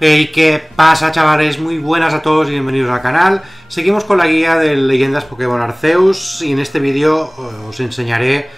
Hey, ¿qué pasa chavales? Muy buenas a todos y bienvenidos al canal. Seguimos con la guía de leyendas Pokémon Arceus y en este vídeo eh, os enseñaré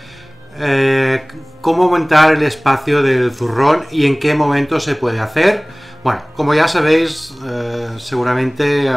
eh, cómo aumentar el espacio del zurrón y en qué momento se puede hacer. Bueno, como ya sabéis, eh, seguramente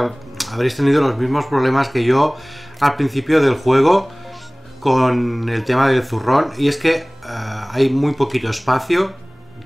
habréis tenido los mismos problemas que yo al principio del juego con el tema del zurrón y es que hay muy poquito espacio.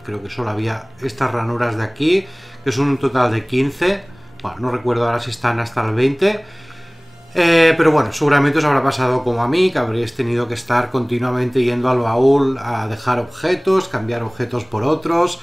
Creo que solo había estas ranuras de aquí que son un total de 15. Bueno, no recuerdo ahora si están hasta el 20. Eh, pero bueno, seguramente os habrá pasado como a mí, que habréis tenido que estar continuamente yendo al baúl a dejar objetos, cambiar objetos por otros,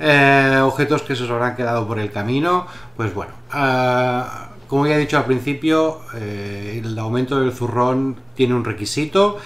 eh, objetos que se os habrán quedado por el camino. Pues bueno, eh, como ya he dicho al principio, el aumento del zurrón tiene un requisito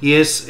y es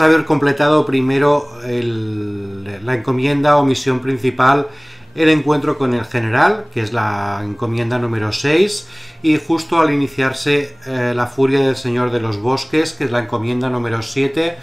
haber completado primero la encomienda o misión principal, el encuentro con el general, que es la encomienda número 6, y justo al iniciarse eh, la furia del Señor de los Bosques, que es la encomienda número 7,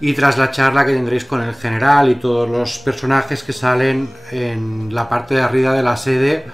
y tras la charla que tendréis con el general y todos los personajes que salen en la parte de arriba de la sede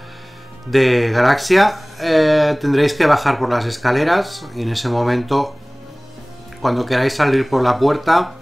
de Galaxia, eh, tendréis que bajar por las escaleras y en ese momento cuando queráis salir por la puerta,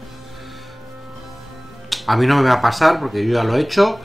a mí no me va a pasar porque yo ya lo he hecho.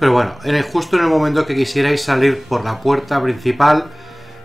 Pero bueno, en el, justo en el momento que quisierais salir por la puerta principal,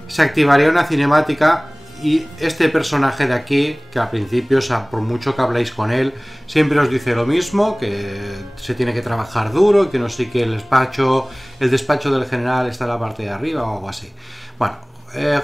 se activaría una cinemática y este personaje de aquí, que al principio, o sea, por mucho que habléis con él, siempre os dice lo mismo, que se tiene que trabajar duro, que no sé que el despacho, el despacho del general está en la parte de arriba o algo así. Bueno, eh,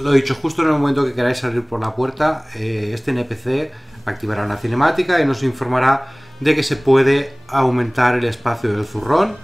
lo dicho, justo en el momento que queráis salir por la puerta, eh, este NPC activará una cinemática y nos informará de que se puede aumentar el espacio del zurrón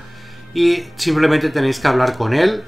y simplemente tenéis que hablar con él.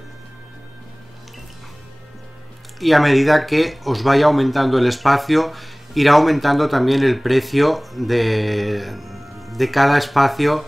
Y a medida que os vaya aumentando el espacio irá aumentando también el precio de, de cada espacio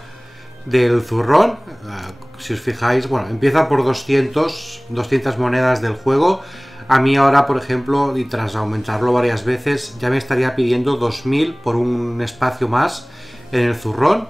del zurrón. Ah, si os fijáis, bueno, empieza por 200 200 monedas del juego a mí ahora, por ejemplo, y tras aumentarlo varias veces, ya me estaría pidiendo 2.000 por un espacio más en el zurrón.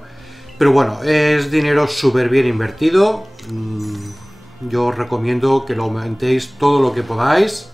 Pero bueno, es dinero súper bien invertido. Mm, yo os recomiendo que lo aumentéis todo lo que podáis.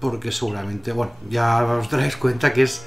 Porque seguramente, bueno, ya os daréis cuenta que es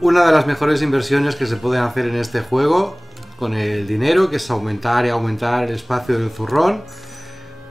una de las mejores inversiones que se pueden hacer en este juego con el dinero, que es aumentar y aumentar el espacio del zurrón.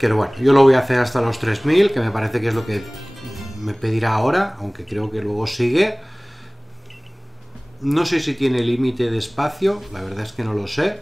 Pero bueno, yo lo voy a hacer hasta los 3000, que me parece que es lo que me pedirá ahora, aunque creo que luego sigue. No sé si tiene límite de espacio, la verdad es que no lo sé.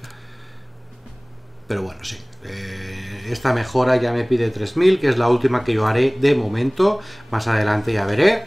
Pero bueno, sí. Eh, esta mejora ya me pide 3000, que es la última que yo haré de momento. Más adelante ya veré.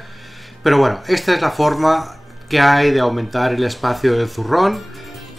Pero bueno, esta es la forma que hay de aumentar el espacio del zurrón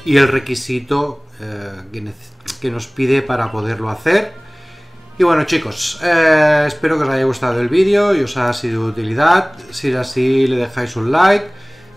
y el requisito eh, que, que nos pide para poderlo hacer. Y bueno chicos, eh, espero que os haya gustado el vídeo y os haya sido de utilidad. Si es así, le dejáis un like.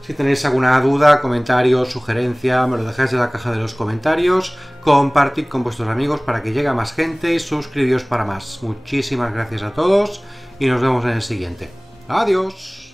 Si tenéis alguna duda, comentario, sugerencia, me lo dejáis en la caja de los comentarios. Compartid con vuestros amigos para que llegue a más gente y suscribíos para más. Muchísimas gracias a todos y nos vemos en el siguiente. Adiós.